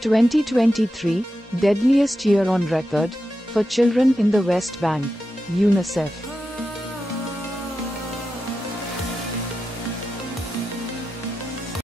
2023 Deadliest Year on Record for Children in the West Bank, UNICEF.